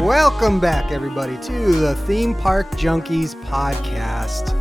Welcome back, everybody, to the Theme Park Junkies podcast,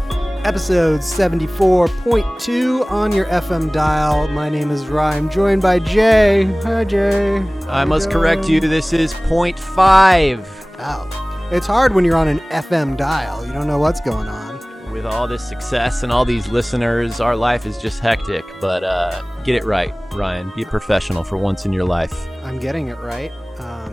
episode 74.2 on your FM dial. My name is Ryan, joined by Jay. Hi, Jay. I must correct you. This is 0.5. Wow. It's hard when you're on an FM dial. You don't know what's going on. With all this success and all these listeners, our life is just hectic. But uh, get it right, Ryan. Be a professional for once in your life. I'm getting it right.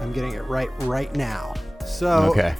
I'm getting it right right now. So, Okay.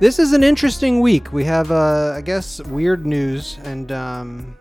this is an interesting week. We have, uh, I guess, weird news, and um,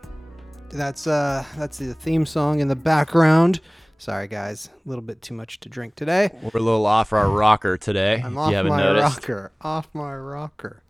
that's uh, that's the theme song in the background. Sorry, guys, a little bit too much to drink today. We're a little off our rocker today. I'm off my noticed. rocker. Off my rocker.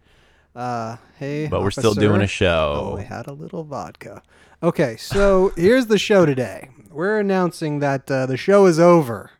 Uh, hey, But we're still doing a show. Oh, I had a little vodka. Okay, so here's the show today. We're announcing that uh, the show is over.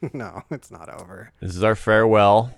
no, it's not over. This is our farewell.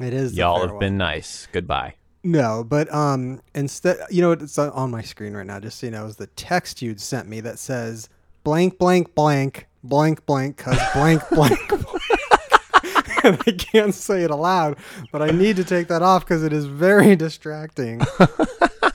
It is. Y'all have been nice. Goodbye. No, but um, instead, you know, it's on- on my screen right now. Just so you know, is the text you'd sent me that says blank, blank, blank, blank, blank, cause blank, blank. blank." and I can't say it aloud, but I need to take that off because it is very distracting.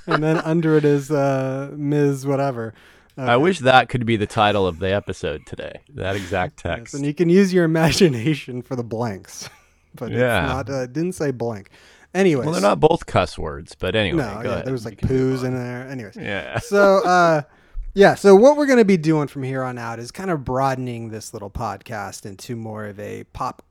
and then under it is uh, Ms. Whatever. I wish that could be the title of the episode today. That exact Yes, text. and you can use your imagination for the blanks, but Yeah. it's not. Uh, it didn't say blank. Anyways, well, they're not both cuss words, but anyway, No, yeah, there was like poos in there. Anyways, Yeah. so uh yeah so what we're going to be doing from here on out is kind of broadening this little podcast into more of a pop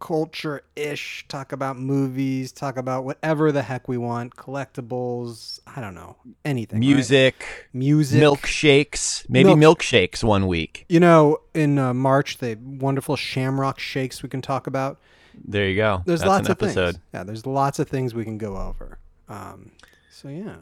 culture ish talk about movies talk about whatever the heck we want collectibles i don't know anything right? Music, music milkshakes, maybe Milk- milkshakes one week. you know in uh, march the wonderful shamrock shakes we can talk about There you go. there's That's lots an of episode. things yeah there's lots of things we can go over um so yeah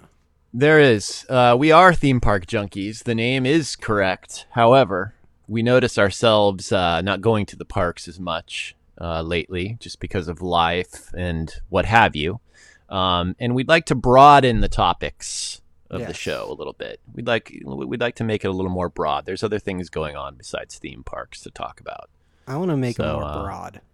There is. Uh, we are theme park junkies. The name is correct. However, we notice ourselves uh, not going to the parks as much uh, lately, just because of life and what have you. Um, and we'd like to broaden the topics of the show a little bit. We'd like we'd like to make it a little more broad. There's other things going on besides theme parks to talk about. i want to make it So, more uh, broad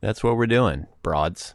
That's what we're doing, broads.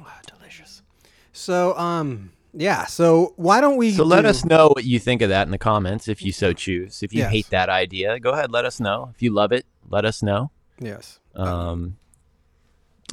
Ah, delicious. So, um, yeah. So why don't we? So let do- us know what you think of that in the comments if you so choose. If you Yes. hate that idea, go ahead, let us know. If you love it, let us know. Yes. Um,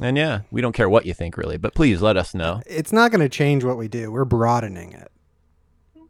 and yeah, we don't care what you think really, but please let us know. It's not going to change what we do. We're broadening it.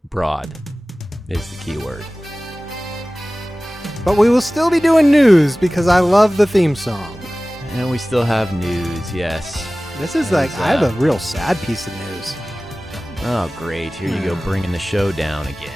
Broad is the key word. But we will still be doing news because I love the theme song. And we still have news, yes. This is like Yes, I have uh, a real sad piece of news. Oh, great. Here you go, bringing the show down again.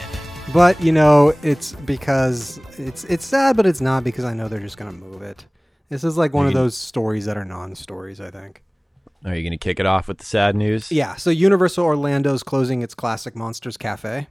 But you know, it's because it's it's sad, but it's not because I know they're just going to move it. This is like one of those stories that are non-stories. I think. Are you going to kick it off with the sad news? Yeah. So Universal Orlando's closing its Classic Monsters Cafe.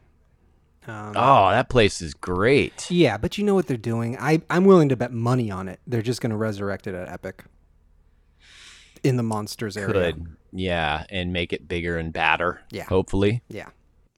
Um, Oh, that place is great. Yeah, but you know what they're doing. I I'm willing to bet money on it. They're just going to resurrect it at Epic in the monsters area. Good. Yeah, and make it bigger and badder. Yeah. Hopefully. Yeah.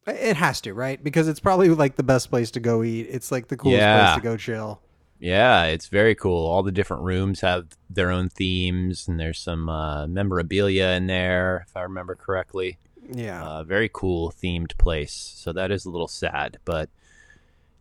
It has to, right? Because it's probably like the best place to go eat. It's like the coolest Yeah. place to go chill. Yeah, it's very cool. All the different rooms have their own themes, and there's some uh, memorabilia in there, if I remember correctly. Yeah. Uh, very cool themed place. So that is a little sad, but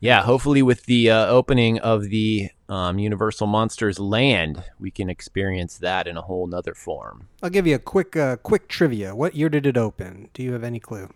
yeah, hopefully with the uh, opening of the um, Universal Monsters Land, we can experience that in a whole nother form. I'll give you a quick uh, quick trivia. What year did it open? Do you have any clue?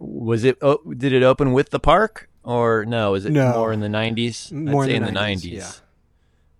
Was it? Oh, did it open with the park, or no? Is it No. more in the '90s? More I'd in say the in the 90s, '90s.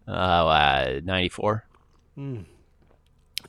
Uh, uh, '94.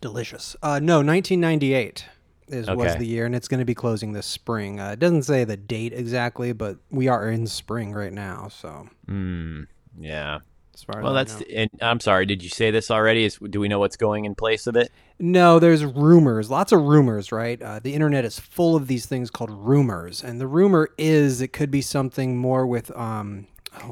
Delicious. Uh, no, 1998 is was the year, and it's going to be closing this spring. Uh, it doesn't say the date exactly, but we are in spring right now. So Hmm. Yeah. as far Well, as I that's. know. And I'm sorry. Did you say this already? Is do we know what's going in place of it? No, there's rumors, lots of rumors, right? Uh, the internet is full of these things called rumors, and the rumor is it could be something more with um, oh,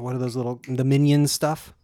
what are those little the minion stuff?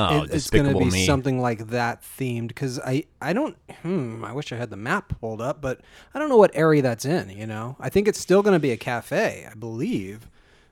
Oh, It- it's going to be me. something like that themed because I I don't hmm I wish I had the map pulled up, but I don't know what area that's in. You know, I think it's still going to be a cafe, I believe,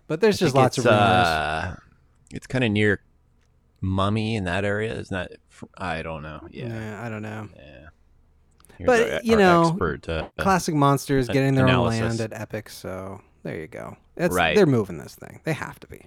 but there's just think lots of rumors. Uh, it's kind of near Mummy in that area. Isn't that? I don't know. Yeah. Yeah, I don't know. Yeah. Here's But, you know, expert, uh, uh, Classic Monsters an- getting their own land at Epic, so there you go. It's, Right. They're moving this thing. They have to be.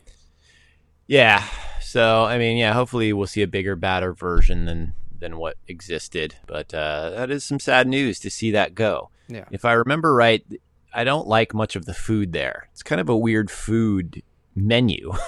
Yeah. So I mean, yeah. Hopefully, we'll see a bigger, badder version than than what existed. But uh, that is some sad news to see that go. Yeah. If I remember right, I don't like much of the food there. It's kind of a weird food menu.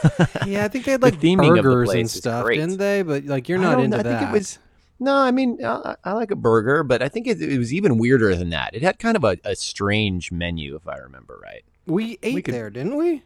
Yeah, I think they had The like the burgers and stuff, didn't they? But like you're not into know. that. I think it was. No, I mean, I, I like a burger, but I think it, it was even weirder than that. It had kind of a, a strange menu, if I remember right. we ate could- there, didn't we?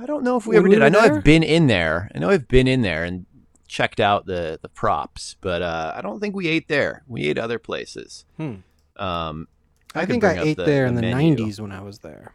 I don't know if we When ever we did. I know there? I've been in there. I know I've been in there and checked out the the props, but uh, I don't think we ate there. We ate other places. Hmm. Um, I, could think I ate there in the menu. '90s when I was there.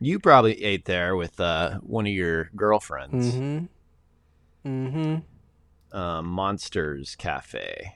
You probably ate there with uh, one of your girlfriends. Mm-hmm. Mm-hmm. Um, Monsters Cafe.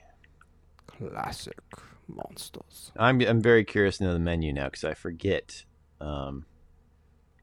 Classic monsters. I'm I'm very curious to know the menu now because I forget. Um,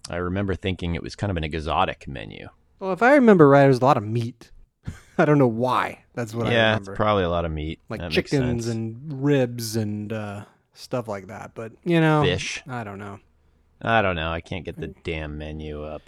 I remember thinking it was kind of an exotic menu. Well, if I remember right, it was a lot of meat. I don't know why. That's what I yeah, it's probably a lot of meat. like That chickens and ribs and uh, stuff like that. But you know, fish. I don't know. I don't know. I can't get the damn menu up.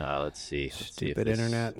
Uh, let's see. Let's see Stupid this- internet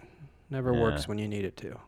never Yeah. works when you need it to.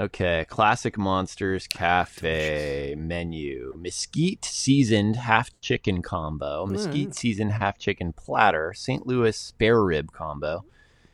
Okay, Classic Monsters Cafe menu: mesquite seasoned half chicken combo, mesquite Alright. seasoned half chicken platter, St. Louis spare rib combo,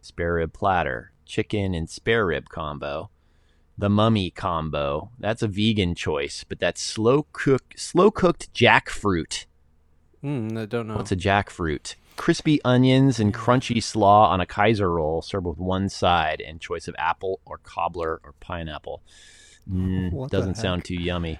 spare rib platter, chicken and spare rib combo, the mummy combo. That's a vegan choice, but that's slow cook slow cooked jackfruit. Mm, I don't know. What's a jackfruit? Crispy onions and crunchy slaw on a Kaiser roll, served with one side and choice of apple or cobbler or pineapple. Mm, doesn't sound too yummy.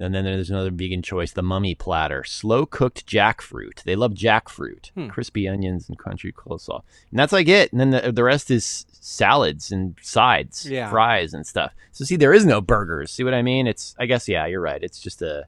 And then there's another vegan choice, the mummy platter, slow cooked jackfruit. They love jackfruit, Hmm. crispy onions and crunchy coleslaw, and that's like it. And then the, the rest is salads and sides, Yeah. fries and stuff. So see, there is no burgers. See what I mean? It's I guess yeah, you're right. It's just a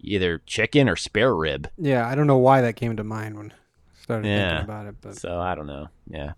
either chicken or spare rib. yeah, I don't know why that came to mind when started Yeah. thinking about it. But So I don't know. Yeah.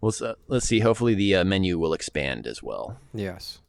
Well, so, let's see. Hopefully, the uh, menu will expand as well. yes,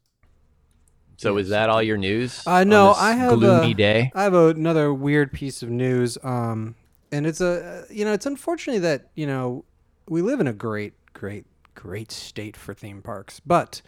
So, Yes. is that all your news? Uh, no, I have, a gloomy uh, day. I have another weird piece of news. Um, and it's a you know it's unfortunately that you know we live in a great, great, great state for theme parks, but.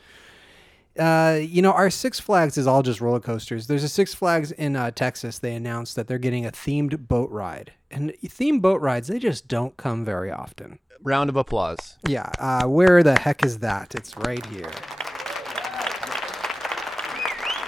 Uh, you know, our Six Flags is all just roller coasters. There's a Six Flags in uh, Texas. They announced that they're getting a themed boat ride, and themed boat rides they just don't come very often. Round of applause. Yeah, uh, where the heck is that? It's right here.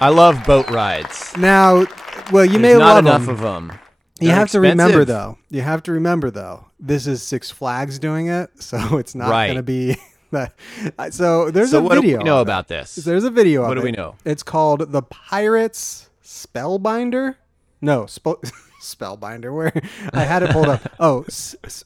I love boat rides. Now, well, you may There's not love enough them. of them. You They're have to remember though. You have to remember though. This is Six Flags doing it, so it's not Right. going to be So there's So, a what do video. we know about this? There's a video. What do we know? It's called the Pirates Spellbinder. No, sp- Spellbinder. Where I had it pulled up. Oh, s- s-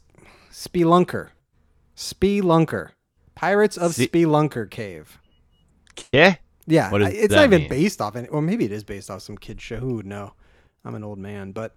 Spelunker. Spelunker. Pirates of See- Spelunker Cave. Yeah. Yeah, What does it's not even mean? based off any, or maybe it is based off some kid show. Who would know? I'm an old man, but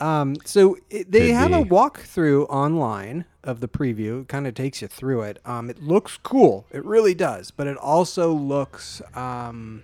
um, so it, they Could have a be. walkthrough online of the preview. It kind of takes you through it. Um, it looks cool. It really does, but it also looks. Um,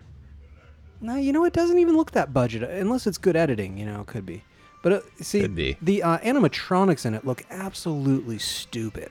no, you know, it doesn't even look that budget unless it's good editing. You know, it could be. But uh, see, Could be. the uh, animatronics in it look absolutely stupid.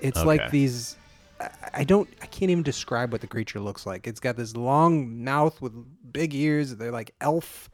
It's like Okay. these. I- I don't. I can't even describe what the creature looks like. It's got this long mouth with big ears. They're like elf.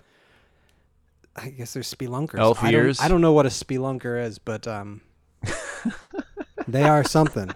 I guess they're spelunkers. Elf I don't- I don't know what a spelunker is, but um, they are something.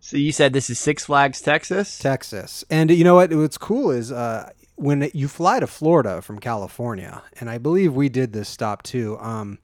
So you said this is Six Flags, Texas? Texas. And you know what? What's cool is uh, when you fly to Florida from California, and I believe we did this stop too. Um,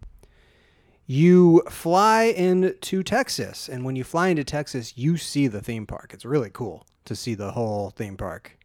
you fly into Texas, and when you fly into Texas, you see the theme park. It's really cool to see the whole theme park.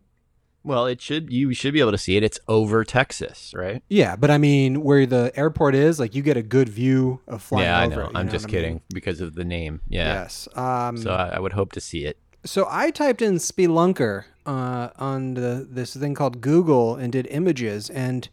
Well, it should. You should be able to see it. It's over Texas, right? Yeah, but I mean, where the airport is, like you get a good view of flying yeah, I over. Know. It, I'm know just what I mean? kidding because of the name. Yeah. Yes. Um, So I, I would hope to see it. So I typed in spelunker uh, on the this thing called Google and did images, and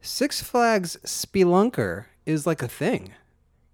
Six Flags spelunker is like a thing.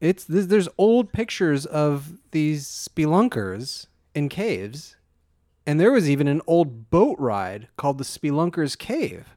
It's there's old pictures of these spelunkers in caves, and there was even an old boat ride called the Spelunker's Cave.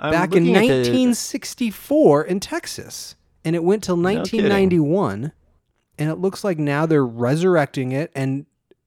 I'm back in looking at the- 1964 in Texas, and it went till 1991. and it looks like now they're resurrecting it. And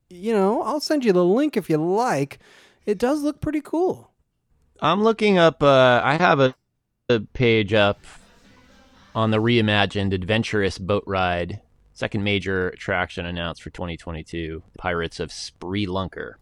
you know, I'll send you the link if you like. It does look pretty cool. I'm looking up. Uh, I have a, a page up on the reimagined adventurous boat ride, second major attraction announced for 2022, Pirates of Speelunker.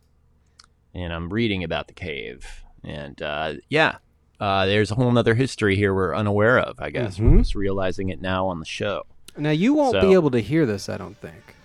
And I'm reading about the cave. And uh, yeah, uh, there's a whole nother history here we're unaware of, I guess. Mhm. We're just realizing it now on the show. Now you won't So- be able to hear this, I don't think.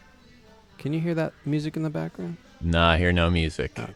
Can you hear that music in the background? Nah, I hear no music. Okay.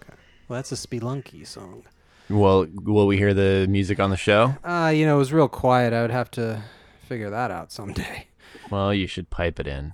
Well, that's a Spelunky song. Well, will we hear the music on the show? Uh, you know, it was real quiet. I would have to figure that out someday. Well, you should pipe it in.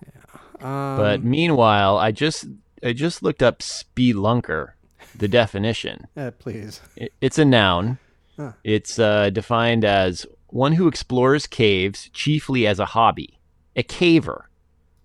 Um, But meanwhile, I just I just looked up spelunker, the definition. eh, please. It, it's a noun. Huh. It's uh, defined as one who explores caves chiefly as a hobby, a caver.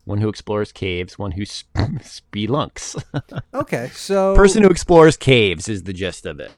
One who explores caves, one who sp- spelunks. Okay, so Person who explores caves is the gist of it.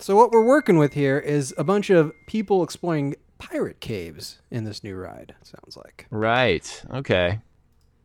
So what we're working with here is a bunch of people exploring pirate caves in this new ride. Sounds like. Right. Okay.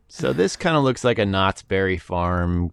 So this kind of looks like a Knott's Berry Farm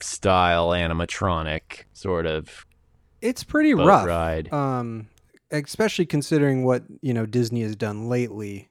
style animatronic sort of It's pretty rough. ride. Um, especially considering what you know Disney has done lately.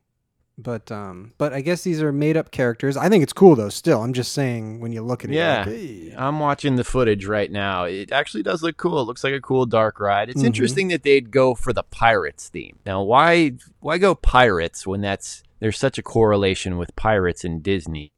But um, but I guess these are made up characters. I think it's cool though. Still, I'm just saying when you look at it, Yeah. like, "Hey." I'm watching the footage right now. It actually does look cool. It looks like a cool dark ride. It's Mhm. interesting that they'd go for the pirates theme. Now, why why go pirates when that's there's such a correlation with pirates and Disney?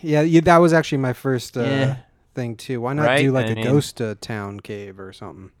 yeah, you, that was actually my first uh, Yeah. thing too. Why not Right? do like I a mean- ghost uh, town cave or something?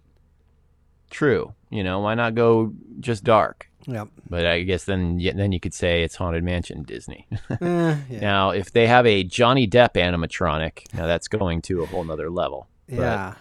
True. You know, why not go just dark? Yep. But I guess then yeah, then you could say it's Haunted Mansion Disney. Eh, yeah. Now, if they have a Johnny Depp animatronic, now that's going to a whole nother level. But- Yeah.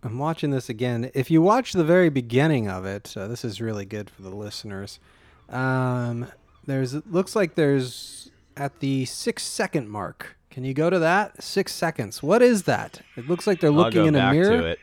I'm watching this again. If you watch the very beginning of it, uh, this is really good for the listeners. Um, there's it looks like there's at the six second mark. Can you go to that? Six seconds. What is that? It looks like they're looking in a mirror. To it.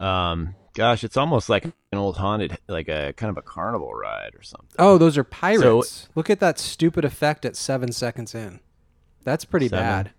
Um, gosh, it's almost like an old haunted, like a kind of a carnival ride or something. Oh, those are pirates. Look at that stupid effect at seven seconds in. That's pretty Seven. bad.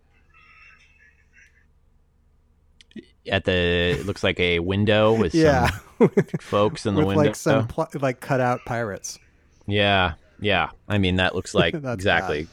At the, it looks like a window with Yeah, some folks in the with window. like some pl- like cut out pirates. yeah, yeah. I mean, that looks like exactly.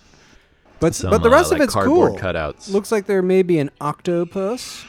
But Some, but the uh, rest like of it's cardboard cool. cutouts. Looks like there may be an octopus.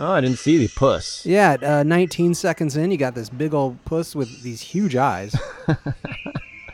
Oh, I didn't see the puss. Yeah, at, uh, 19 seconds in, you got this big old puss with these huge eyes.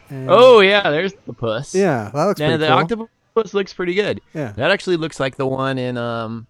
And- Oh yeah, there's the puss. yeah, that looks Yeah, pretty the cool. octopus looks pretty good. yeah, That actually looks like the one in um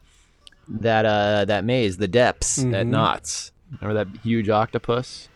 that uh that maze, the depths at Mhm. Knott's. Remember that huge octopus?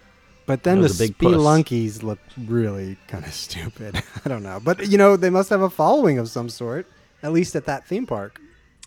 but then that the was a big puss. spelunkies look really kind of stupid. I don't know, but you know they must have a following of some sort, at least at that theme park.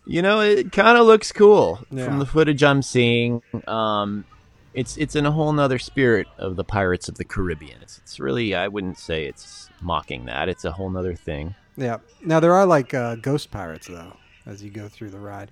You know, it kind of looks cool Yeah. from the footage I'm seeing. Um, it's it's in a whole nother spirit of the Pirates of the Caribbean. It's, it's really I wouldn't say it's mocking that. It's a whole nother thing. Yeah. Now there are like uh, ghost pirates though, as you go through the ride.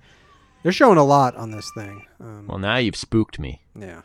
They're showing a lot on this thing. Um, Well, now you've spooked me. yeah.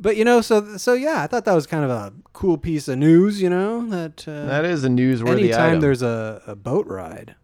But you know, so so yeah, I thought that was kind of a cool piece of news. You know that uh, That is a newsworthy anytime item. there's a, a boat ride.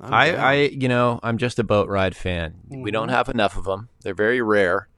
I'm I, down. I, you know, I'm just a boat ride fan. We don't Mhm. have enough of them. They're very rare.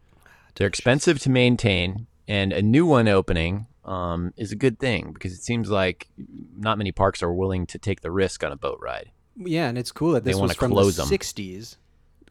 They're expensive to maintain, and a new one opening um, is a good thing because it seems like not many parks are willing to take the risk on a boat ride. yeah, and it's cool that They this wanna was from close the 'em. '60s,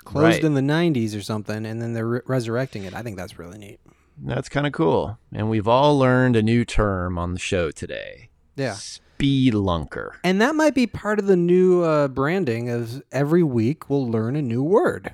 closed Right. in the '90s or something, and then they're re- resurrecting it. I think that's really neat. That's kind of cool. And we've all learned a new term on the show today. Yeah. Spelunker. And that might be part of the new uh, branding. Of every week we'll learn a new word.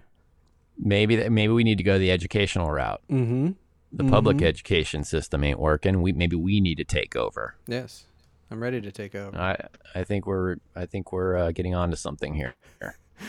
Maybe that, maybe we need to go the educational route. Mm-hmm. The public Mhm. education system ain't working. We maybe we need to take over. Yes, I'm ready to take over. I I think we're I think we're uh, getting onto something here.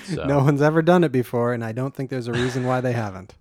So. No one's ever done it before, and I don't think there's a reason why they haven't.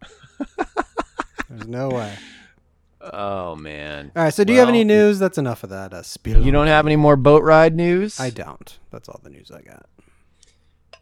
there's no way. Oh man. All right. So, do you have any news? That's enough of that. Uh, spiel. You don't have any more boat ride news? I don't. That's all the news I got.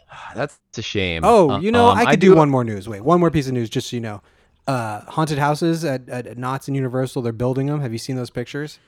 That's a shame. Oh, Uh, you know, um, I could do do one more news. Wait, one more piece of news, just so you know. uh, haunted houses at, at Knott's and Universal. They're building them. Have you seen those pictures?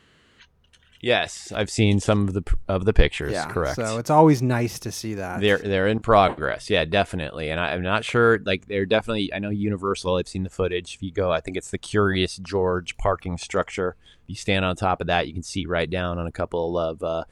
Yes, I've seen some of the of the pictures. correct. So it's always nice to see that. They're they're in progress. Yeah, definitely. And I, I'm not sure. Like they're definitely. I know Universal. I've seen the footage. If you go, I think it's the Curious George parking structure. If you stand on top of that, you can see right down on a couple of uh,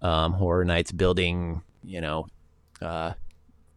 um, Horror Nights building. You know, uh,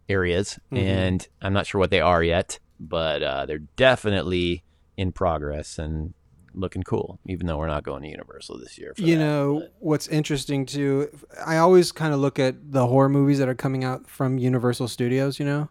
areas. Mhm. And I'm not sure what they are yet, but uh, they're definitely in progress and looking cool. Even though we're not going to Universal this year. You that. know what's interesting too i always kind of look at the horror movies that are coming out from universal studios you know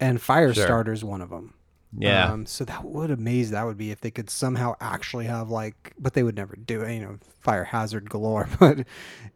and firestarter's one of them Yeah. um, so that would amaze that would be if they could somehow actually have like but they would never do it you know fire hazard galore but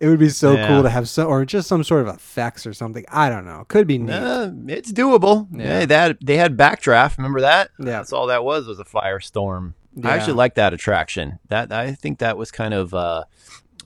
it would be so Yeah. cool to have some or just some sort of effects or something i don't know could be neat Uh, it's doable. Yeah. Yeah, that they had Backdraft. Remember that? Yeah. that's all that was was a firestorm. Yeah. I actually like that attraction. That I think that was kind of, uh,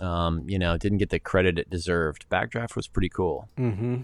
um, you know, didn't get the credit it deserved. Backdraft was pretty cool. mm-hmm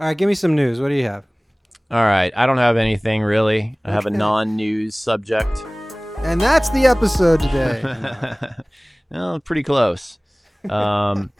all right give me some news what do you have All right, I don't have anything really. I have a non-news subject. and that's the episode today well, pretty close. Um,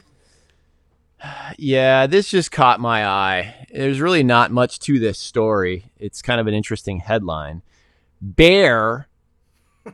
yeah, this just caught my eye. There's really not much to this story. It's kind of an interesting headline. Bear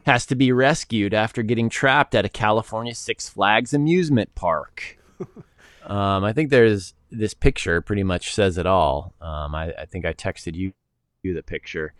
has to be rescued after getting trapped at a California Six Flags amusement park. Um, I think there's this picture pretty much says it all. Um, I, I think I texted you, you the picture.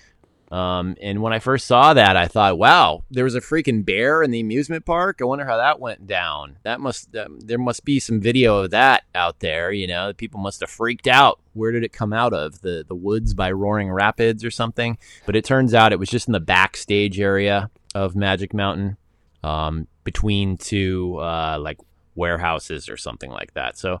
Um, and when I first saw that, I thought, wow, there was a freaking bear in the amusement park. I wonder how that went down. That must, um, there must be some video of that out there. You know, people must have freaked out. Where did it come out of? The the woods by Roaring Rapids or something? But it turns out it was just in the backstage area of Magic Mountain, um, between two uh, like warehouses or something like that. So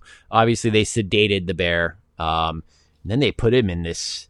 obviously they sedated the bear. Um, and then they put him in this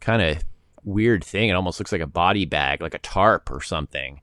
kind of weird thing. It almost looks like a body bag, like a tarp or something,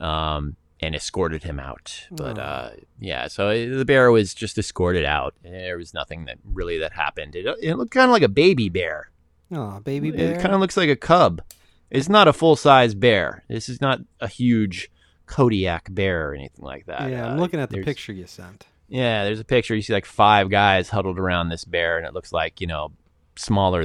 um, and escorted him out. But Oh. uh, yeah, so the bear was just escorted out. There was nothing that really that happened. It, it looked kind of like a baby bear. oh baby bear It kind of looks like a cub. It's not a full size bear. This is not a huge Kodiak bear or anything like that. yeah Uh, i'm looking at the picture you sent yeah, there's a picture. You see like five guys huddled around this bear, and it looks like, you know, smaller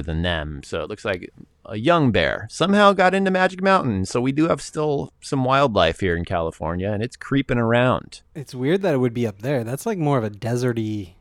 than them. So it looks like a young bear somehow got into Magic Mountain. So we do have still some wildlife here in California, and it's creeping around. It's weird that it would be up there. That's like more of a deserty.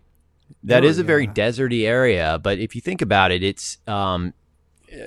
That is a very Area. deserty area, but if you think about it, it's um,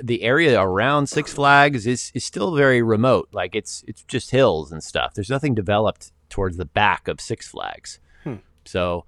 the area around Six Flags is, is still very remote. Like it's it's just hills and stuff. There's nothing developed towards the back of Six Flags. Hmm. So,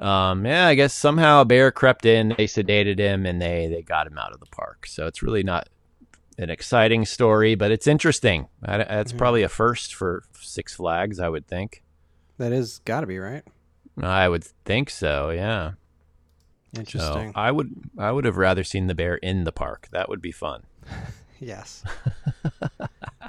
um, yeah, I guess somehow a bear crept in, they sedated him, and they they got him out of the park. So it's really not an exciting story, but it's interesting. That's Mhm. probably a first for Six Flags, I would think. That is got to be right. I would think so. Yeah. Interesting. So I would I would have rather seen the bear in the park. That would be fun. yes.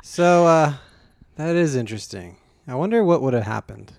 so uh, that is interesting. I wonder what would have happened.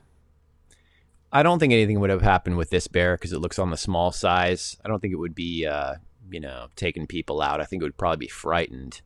I don't think anything would have happened with this bear because it looks on the small size. I don't think it would be uh, you know taking people out. I think it would probably be frightened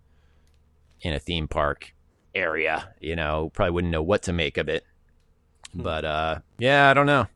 in a theme park area. You know, probably wouldn't know what to make of it. Hmm. But uh, yeah, I don't know.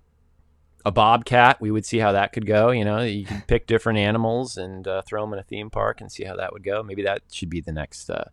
A bobcat, we would see how that could go. You know, you could pick different animals and uh, throw them in a theme park and see how that would go. Maybe that should be the next. Uh,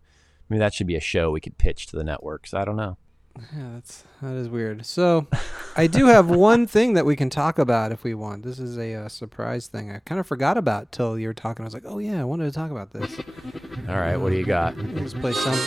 maybe that should be a show we could pitch to the networks. I don't know. Yeah, that's that is weird. So, I do have one thing that we can talk about if we want. This is a uh, surprise thing. I kind of forgot about till you were talking. I was like, oh yeah, I wanted to talk about this. All right, what do you got? Let's play some.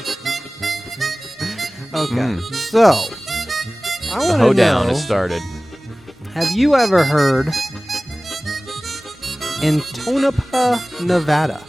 Okay, Mm. so I want to know: has started. Have you ever heard in Tonopah, Nevada?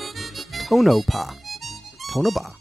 Tonopah, Tonopah,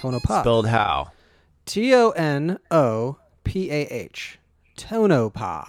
Tonopah. Spelled how? T O N O P A H. Tonopah.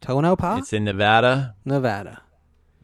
Tonopah? It's in Nevada. Nevada.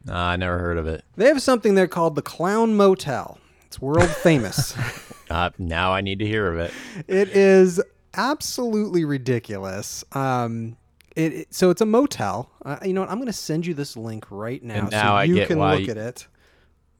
Nah, I never heard of it. They have something there called the Clown Motel. It's world famous. Uh, now I need to hear of it. it is absolutely ridiculous. Um, it, it- so it's a motel. Uh, you know what? I'm going to send you this link right now, And so I you get can why look you- at it.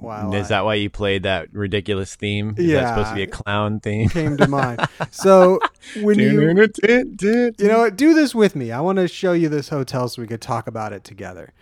While Is I- that why you played that ridiculous theme? Is that supposed to be a clown theme? came to mind. So when you you know what, do this with me. I want to show you this hotel so we could talk about it together.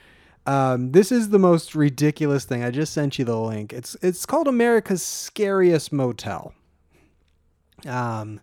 Um, this is the most ridiculous thing. I just sent you the link. It's it's called America's Scariest Motel. Um,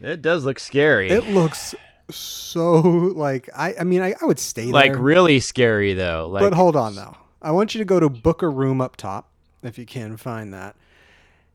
It does look scary. it looks so like I. I mean, I, I would stay there. like really scary though. Like but hold on though. I want you to go to book a room up top if you can find that.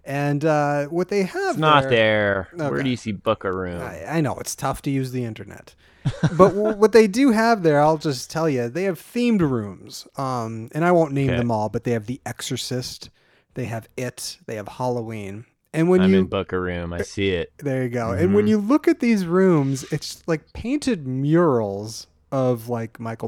And uh, what they have it's not there. Where Okay. do you see book a room? I, I know it's tough to use the internet, but w- what they do have there, I'll just tell you, they have themed rooms. Um, and I won't name Okay. them all, but they have The Exorcist, they have It, they have Halloween. And when I'm you in book a room. I see it. there you go. And when you look at these rooms, it's like painted murals of like Michael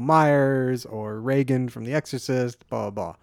Myers or Reagan from The Exorcist, blah blah. blah.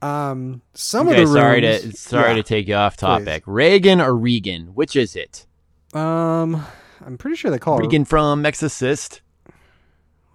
Um, some okay, of the sorry rooms, to sorry Yeah. to take you off topic. Reagan or Regan? Which is it? Um, I'm pretty sure they call Regan from Exorcist.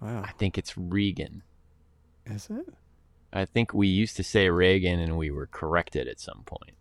Wow, I think it's Regan. is it? I think we used to say Reagan and we were corrected at some point.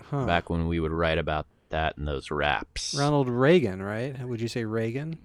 Huh. Back when we would write about that in those raps. Ronald Reagan, right? Would you say Reagan?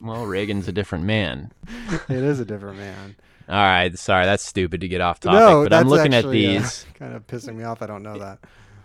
Well, Reagan's a different man. it is a different man. All right, sorry, that's stupid to get off topic. no, but that's I'm looking actually, at uh, these. kind of pissing me off. I don't know that.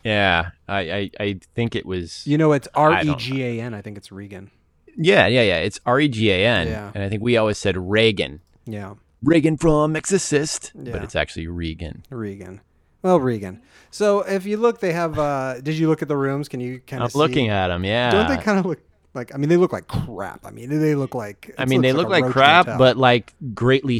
Yeah, I, I, I think it was. You know, it's R I E don't G A N. I think it's Regan. Yeah, yeah, yeah. It's R E G A N, Yeah. and I think we always said Reagan. Yeah, Reagan from Exorcist, Yeah. but it's actually Regan. Regan. Well, Regan. So if you look, they have. uh Did you look at the rooms? Can you kind of? I'm of looking at them. Yeah. Don't they kind of look like? I mean, they look like crap. I mean, they look like. I mean, they looks look like crap, motel. but like greatly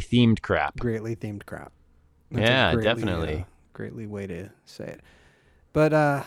themed crap. greatly themed crap. That's Yeah, greatly, definitely. uh, greatly way to say it. But uh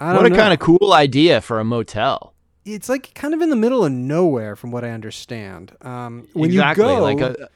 I don't What a kind of cool idea for a motel. it's like kind of in the middle of nowhere from what I understand. Um, when exactly. you go, like a,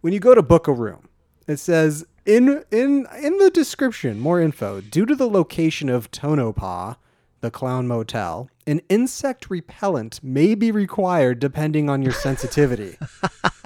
when you go to book a room, it says in in in the description more info. Due to the location of Tonopah, the clown motel, an insect repellent may be required depending on your sensitivity.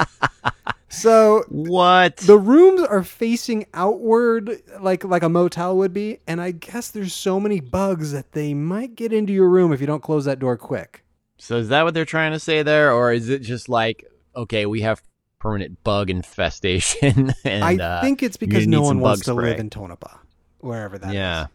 so what? the rooms are facing outward like like a motel would be, and I guess there's so many bugs that they might get into your room if you don't close that door quick. so is that what they're trying to say there, or is it just like, okay, we have permanent bug infestation? and I uh, think it's because no one wants to spray. live in Tonopah, wherever that is.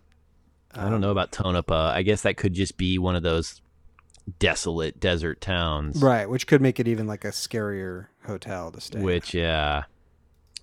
Yeah. I don't know about Tonopah. I guess that could just be one of those desolate desert towns. Right, which could make it even like a scarier hotel to stay. Which, yeah,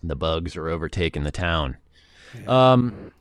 the bugs are overtaking the town. Um,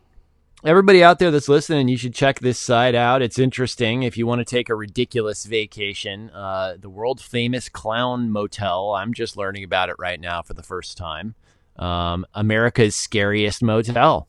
everybody out there that's listening, you should check this site out. It's interesting if you want to take a ridiculous vacation. Uh, the world famous Clown Motel. I'm just learning about it right now for the first time. Um, America's scariest motel.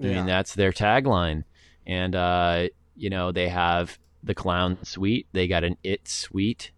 I Yeah. mean, that's their tagline. And, uh, you know, they have the clown suite. They got an it suite,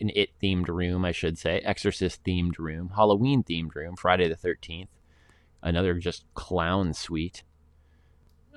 an it themed room, I should say, exorcist themed room, Halloween themed room, Friday the 13th, another just clown suite.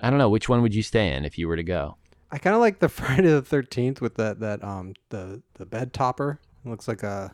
I don't know. Which one would you stay in if you were to go? I kind of like the Friday the Thirteenth with that that um the the bed topper. It looks like a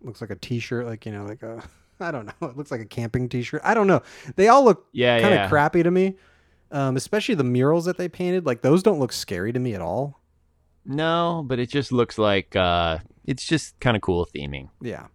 looks like a T-shirt, like you know, like a I don't know. It looks like a camping T-shirt. I don't know. They all look Yeah, kind of yeah. crappy to me. Um, especially the murals that they painted. Like those don't look scary to me at all. No, but it just looks like uh, it's just kind of cool theming Yeah.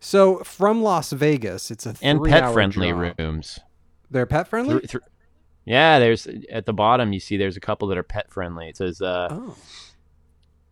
So from Las Vegas, it's a and pet friendly rooms. They're pet friendly. Thr- thr- yeah, there's at the bottom you see there's a couple that are pet friendly. It says uh, oh,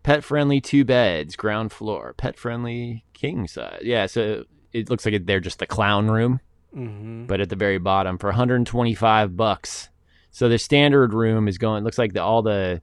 pet friendly two beds, ground floor, pet friendly king size. Yeah, so it looks like they're just the clown room, mm-hmm. but at the very bottom for 125 bucks. So the standard room is going. Looks like the all the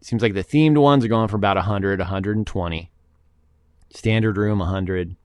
seems like the themed ones are going for about 100, 120. Standard room 100.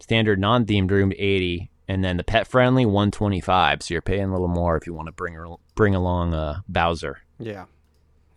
Standard non-themed room 80, and then the pet friendly 125. So you're paying a little more if you want to bring bring along uh, Bowser. yeah.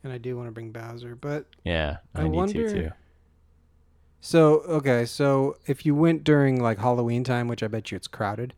And I do want to bring Bowser, but Yeah, I, I need wonder- to too. So okay, so if you went during like Halloween time, which I bet you it's crowded.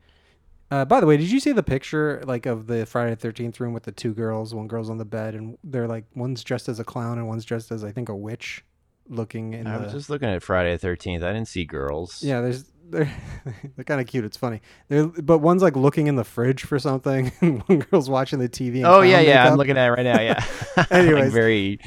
Uh, by the way, did you see the picture like of the Friday the Thirteenth room with the two girls? One girl's on the bed, and they're like one's dressed as a clown and one's dressed as I think a witch, looking in I the. was just looking at Friday the 13th. I didn't see girls. Yeah, there's they're they're kind of cute. It's funny. They're but one's like looking in the fridge for something, and one girl's watching the TV. Oh yeah, yeah. I'm looking at it right now. Yeah. Like, Anyways. very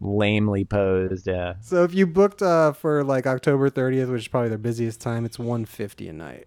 lamely posed. Yeah. So if you booked uh, for like October 30th, which is probably their busiest time, it's 150 a night.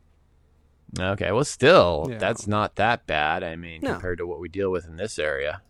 Okay. Well, still, Yeah. that's not that bad. I mean, No. compared to what we deal with in this area.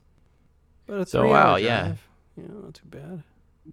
But a So, wow, yeah. drive. yeah, not too bad.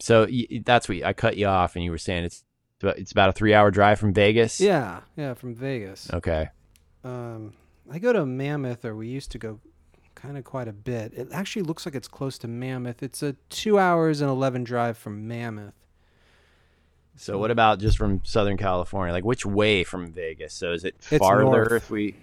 So that's what I cut you off, and you were saying it's about, it's about a three-hour drive from Vegas. Yeah, yeah, from Vegas. Okay. Um, I go to Mammoth, or we used to go kind of quite a bit. It actually looks like it's close to Mammoth. It's a two hours and 11 drive from Mammoth. So what about just from Southern California? Like which way from Vegas? So is it It's farther north. if we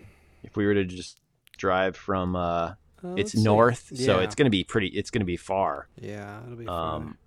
if we were to just drive from uh Uh, it's let's see. north, so Yeah. it's going to be pretty it's going to be far. Yeah, it'll be far. Um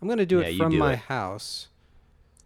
I'm going to do yeah, it you from do my it. house.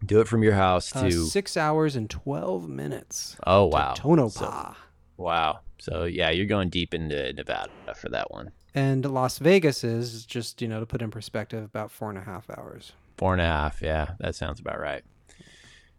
do it from your house Uh, to six hours and 12 minutes. Oh to wow. Tonopah. So- wow. So yeah, you're going deep into Nevada for that one. And Las Vegas is just, you know, to put in perspective, about four and a half hours. Four and a half. Yeah, that sounds about right.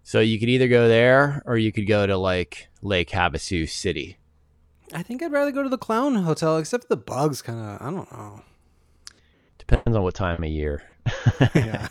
So you could either go there or you could go to like Lake Havasu City. I think I'd rather go to the Clown Hotel, except the bugs kind of, I don't know. Depends on what time of year. Yeah.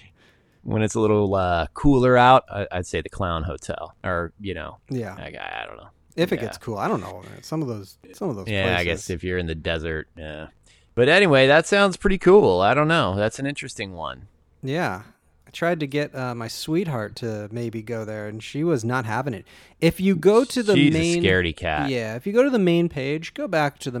when it's a little uh, cooler out, I, I'd say the Clown Hotel, or you know, Yeah. I, I don't know. If it yeah. gets cool. I don't know. Some of those, some of those Yeah, places. I guess if you're in the desert, yeah. But anyway, that sounds pretty cool. I don't know. That's an interesting one. Yeah. I tried to get uh, my sweetheart to maybe go there, and she was not having it. If you go to the She's main, a scaredy cat. yeah, if you go to the main page, go back to the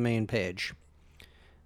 main page,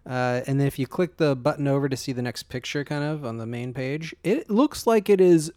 uh, and then if you click the button over to see the next picture, kind of on the main page, it looks like it is.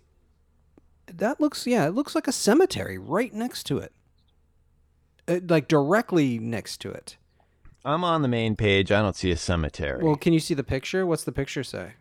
That looks, yeah, it looks like a cemetery right next to it, uh, like directly next to it. I'm on the main page. I don't see a cemetery. Well, can you see the picture? What's the picture say?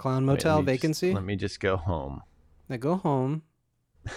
Clown Wait, Motel let me just- vacancy. let me just go home. Now go home.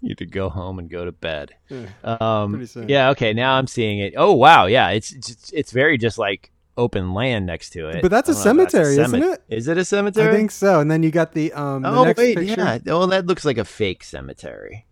You could go home and go to bed. Yeah. Um, yeah. Okay. Now I'm seeing it. Oh wow. Yeah. It's it's, it's very just like open land next to it. But that's a don't know if cemetery, isn't it? Is it a cemetery? I think so. And then you got the um the oh next wait, picture. yeah. Oh, that looks like a fake cemetery.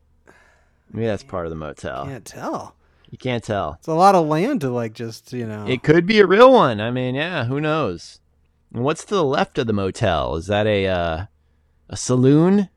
Maybe that's part of the motel. Can't tell. You can't tell. It's a lot of land to like just, you know. It could be a real one. I mean, yeah, who knows? And what's to the left of the motel? Is that a uh, a saloon?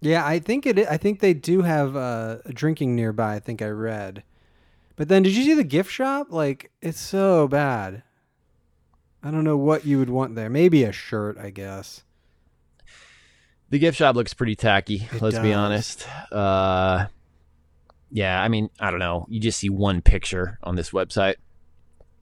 yeah, I think it I think they do have uh drinking nearby, I think I read. But then did you see the gift shop? Like it's so bad. I don't know what you would want there. Maybe a shirt, I guess. The gift shop looks pretty tacky. It let's be honest. Uh, yeah, I mean, I don't know. You just see one picture on this website.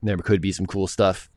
There could be some cool stuff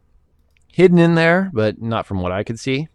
hidden in there, but not from what I could see.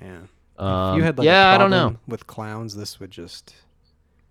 Man. Um, you had like yeah, a I don't know. with clowns, this would just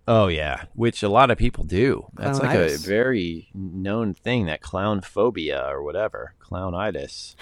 Oh yeah, which a lot of people do. That's like a very known thing, that clown phobia or whatever, clownitis.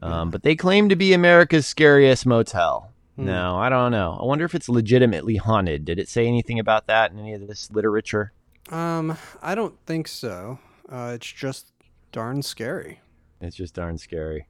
Um, but they claim to be America's scariest motel. Hmm. No, I don't know. I wonder if it's legitimately haunted. Did it say anything about that in any of this literature? Um, I don't think so. Uh, it's just darn scary. It's just darn scary.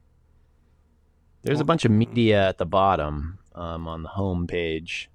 There's a bunch of media at the bottom um, on the home page.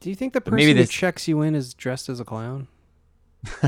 Do you think the person maybe this- checks you in is dressed as a clown?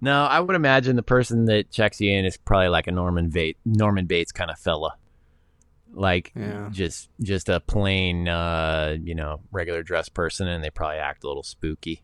no, I would imagine the person that checks you in is probably like a Norman Bates, Norman Bates kind of fella, like Yeah. just just a plain, uh, you know, regular dress person, and they probably act a little spooky.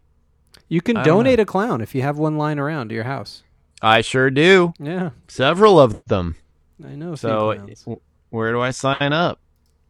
You can donate a clown if you have one lying around to your house. I sure do, Yeah, several of them. I know. So, where do I sign up?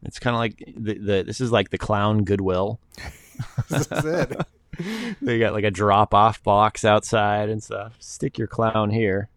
It's kind of like the, the this is like the clown Goodwill. this is it. they got like a drop off box outside and stuff. Stick your clown here.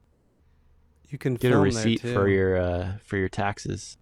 You can Get a receipt there for your uh, for your taxes.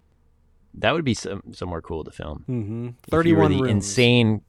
That would be some somewhere cool to film. Mm-hmm. Were Thirty-one the rooms. insane.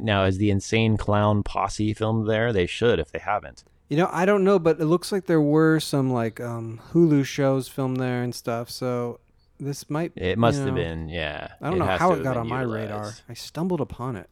Now, is the insane clown posse filmed there? They should if they haven't. You know, I don't know, but it looks like there were some like um, Hulu shows filmed there and stuff. So this might. It must you have been, yeah. I don't know how it got on my radar. I stumbled upon it.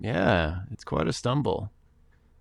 Yeah, it's quite a stumble.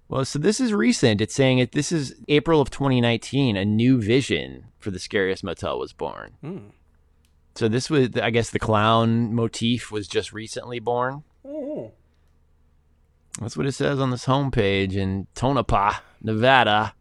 Well, so this is recent. It's saying it. This is April of 2019. A new vision for the scariest motel was born. Hmm. So this was, I guess, the clown motif was just recently born. That's what it says on this homepage in Tonopah, Nevada.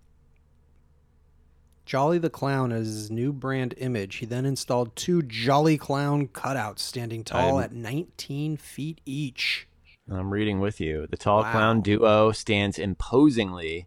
Jolly the Clown as his new brand image. He then installed two Jolly Clown cutouts standing tall I'm- at 19 feet each. I'm reading with you. The tall Wow. clown duo stands imposingly,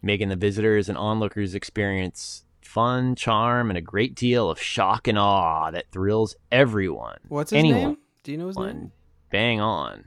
making the visitors and onlookers experience fun, charm, and a great deal of shock and awe that thrills everyone. What's his Anyone. name? Do you know his name? Bang on.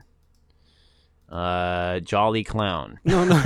Uh, Jolly Clown. No, no.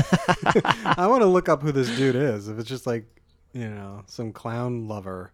I want to look up who this dude is. If it's just like, you know, some clown lover.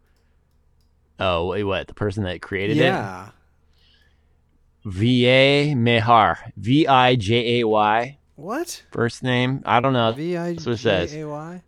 Oh, wait, what? The person that created it? yeah. V.A. Mehar. V I J A Y. What? First name? I don't know. V I that's what it says. J A Y?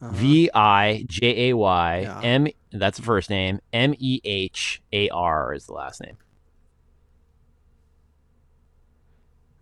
Uh-huh. V I J A Y Yeah. M. That's the first name. M E H A R is the last name.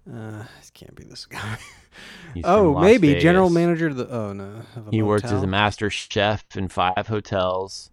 Uh, this can't be this guy. He's oh, maybe general manager of the. Oh no. of a He worked as a master chef in five hotels.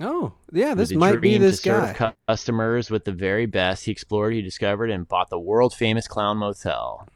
Oh, yeah. This might be this to serve guy. customers with the very best. He explored, he discovered, and bought the world famous Clown Motel.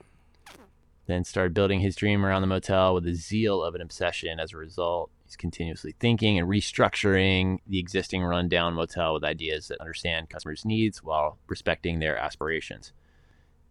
Then started building his dream around the motel with the zeal of an obsession. As a result, he's continuously thinking and restructuring the existing rundown motel with ideas that understand customers' needs while respecting their aspirations.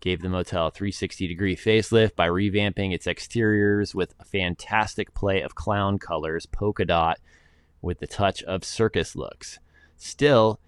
Gave the motel a 360 degree facelift by revamping its exteriors with a fantastic play of clown colors, polka dot, with the touch of circus looks. Still,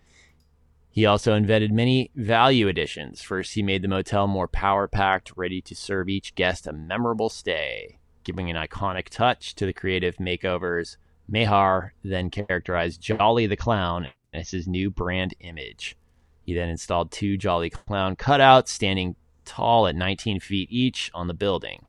he also invented many value additions. First, he made the motel more power packed, ready to serve each guest a memorable stay, giving an iconic touch to the creative makeovers. Mehar then characterized Jolly the Clown as his new brand image. He then installed two Jolly Clown cutouts standing tall at 19 feet each on the building.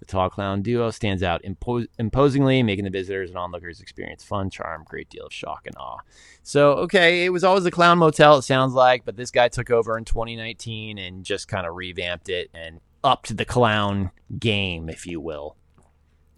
The tall clown duo stands out impo- imposingly, making the visitors and onlookers experience fun, charm, great deal of shock and awe. So, okay, it was always the clown motel, it sounds like, but this guy took over in 2019 and just kind of revamped it and upped the clown game, if you will.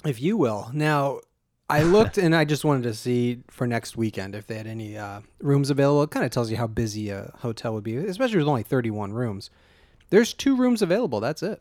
if you will. Now, I looked and I just wanted to see for next weekend if they had any uh, rooms available. It kind of tells you how busy a hotel would be, especially with only 31 rooms. There's two rooms available. That's it.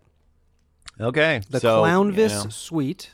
Okay, The so, Clownvis you know, Suite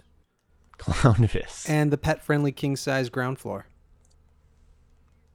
Clownvis. and the pet friendly king size ground floor.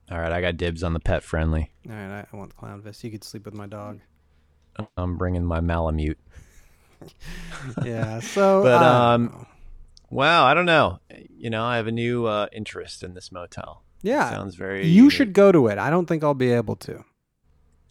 All right, I got dibs on the pet friendly. All right, I, want Clownvis. You could sleep with my dog. I'm bringing my Malamute. Yeah. So, But, I um. Wow, I don't know. You know, I have a new uh, interest in this motel. yeah, Sounds very. you should go to it. I don't think I'll be able to.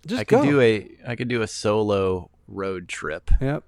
Just I could go. do a I could do a solo road trip Yep.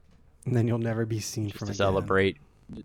And then you'll never be seen just from to again. celebrate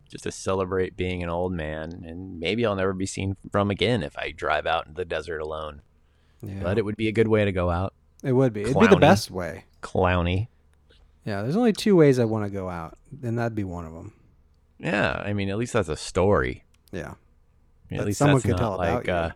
just to celebrate being an old man and maybe I'll never be seen from again if I drive out in the desert alone. Yeah. But it would be a good way to go out. It would be. It'd be the best way. Clowny. Yeah, there's only two ways I want to go out, and that'd be one of them. Yeah, I mean at least that's a story. Yeah. At least someone that's could not tell about like you. Uh,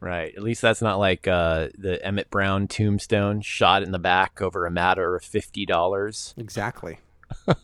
Right. At least that's not like uh, the Emmett Brown tombstone shot in the back over a matter of fifty dollars. Exactly.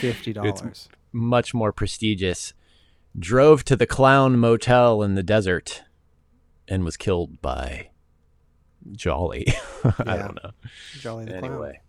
Fifty dollars. much more prestigious, drove to the Clown Motel in the desert and was killed by Jolly. I don't know. Jolly the Clown. Anyway,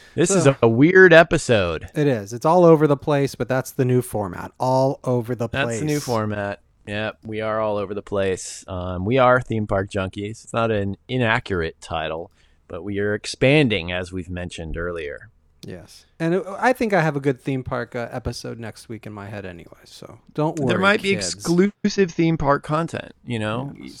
this So- is a, a weird episode. It is. It's all over the place, but that's the new format. All over the place. That's the new format. Yep, we are all over the place. Um, we are theme park junkies. It's not an inaccurate title, but we are expanding as we've mentioned earlier. Yes. And it, I think I have a good theme park uh, episode next week in my head anyway. So don't worry. there might be kids. exclusive theme park content, you know? Yes.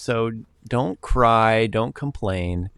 So don't cry, don't complain,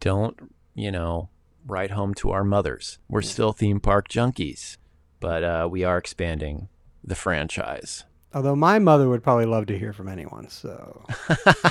don't, you know, write home to our mothers. We're still theme park junkies, but uh, we are expanding the franchise. Although my mother would probably love to hear from anyone, so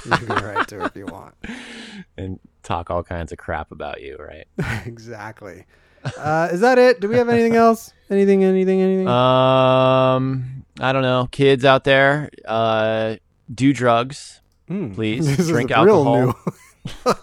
you can write to her if you want. And talk all kinds of crap about you, right? exactly. Uh, is that it? Do we have anything else? Anything? Anything? Anything? Um, I don't know. Kids out there, uh, do drugs. Hmm. please, drink alcohol. new-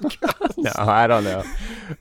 No, I don't know.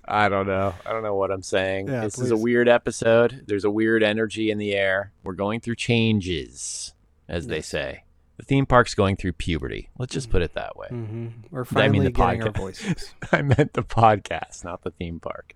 I don't know. I don't know what I'm saying. Yeah, this is a weird episode. There's a weird energy in the air. We're going through changes, as they say. The theme park's going through puberty. Let's just put it that way. hmm We're I finally mean the getting our podcast. voices. I meant the podcast, not the theme park.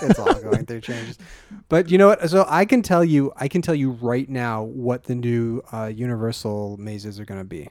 it's all going through changes. But you know what? So I can tell you, I can tell you right now what the new uh, Universal mazes are going to be.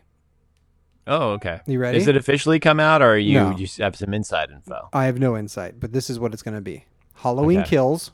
Oh, okay. You ready? Is it officially come out, or you No. just have some inside info? I have no insight, but this is what it's going to be. Halloween Okay. kills.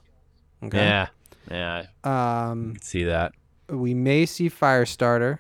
Okay. Yeah, yeah, I Um, see that. We may see Firestarter,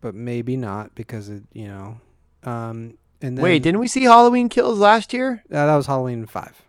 but maybe not because it, you know. Um, and then, Wait, didn't we see Halloween Kills last year? uh, that was Halloween five.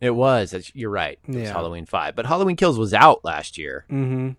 It was. You're right. It was Yeah. Halloween Five, but Halloween Kills was out last year. Mm-hmm.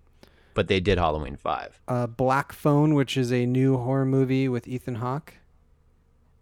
But they did Halloween Five. uh, Black Phone, which is a new horror movie with Ethan Hawke.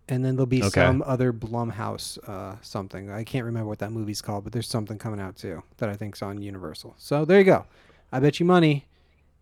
And then there'll be Okay. some other Blumhouse uh, something. I can't remember what that movie's called, but there's something coming out too that I think's on Universal. So there you go. I bet you money,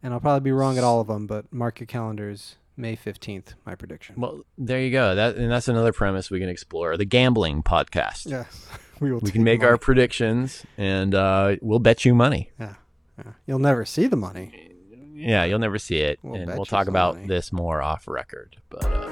and I'll probably be wrong at all of them, but mark your calendars. May 15th, my prediction. Well, there you go. That and that's another premise we can explore. The gambling podcast. Yes. We will We can make our predictions, and uh, we'll bet you money. Yeah. yeah. You'll never see the money. Yeah, you'll never see it, We'll and we'll talk about money. this more off record. But uh,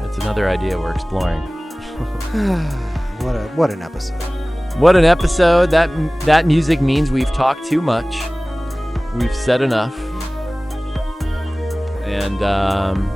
it's another idea we're exploring. what a what an episode. What an episode! That that music means we've talked too much. We've said enough, and um,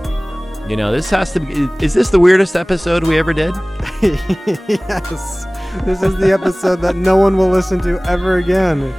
you know this has to be. Is this the weirdest episode we ever did? yes. This is the episode that no one will listen to ever again.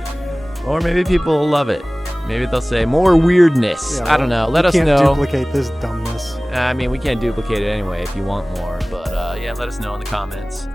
Or maybe people will love it. Maybe they'll say more weirdness. Yeah, I don't know. Let us can't know. duplicate this dumbness. I mean, we can't duplicate it anyway if you want more. But uh, yeah, let us know in the comments.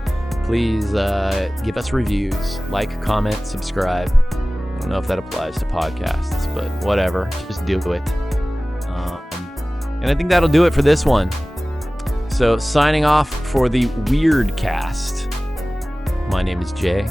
Please uh, give us reviews, like, comment, subscribe. I don't know if that applies to podcasts, but whatever. Just do it. Um, and I think that'll do it for this one. So, signing off for the Weird Cast. My name is Jay.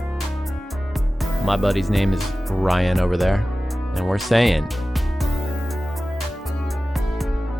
My buddy's name is Ryan over there. And we're saying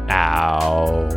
out.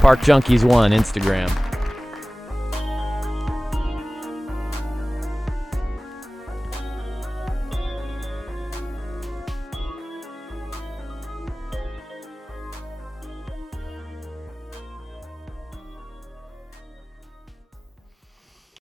Park Junkies One Instagram.